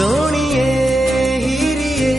ਸੋਹਣੀਏ ਹੀਰੀਏ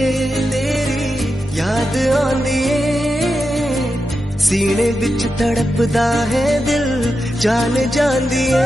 ਤੇਰੀ ਯਾਦ ਆਉਂਦੀ ਏ ਸੀਨੇ ਵਿੱਚ ਤੜਪਦਾ ਹੈ ਦਿਲ ਜਾਨ ਜਾਂਦੀ ਏ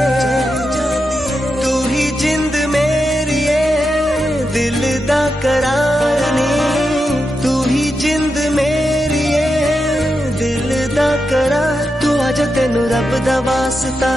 ਤੂੰ ਹੀ ਜਿੰਦ ਮੇਰੀ ਏ ਦਿਲ ਦਾ ਕਰਾਰ ਨੀ ਤੂੰ ਹੀ ਜਿੰਦ ਮੇਰੀ ਏ ਦਿਲ ਦਾ ਕਰਾਰ ਤੂੰ ਆਜਾ ਤੈਨੂੰ ਰੱਬ ਦਾ ਵਾਸਤਾ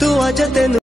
ਤੂੰ ਆਜਾ ਤੈਨੂੰ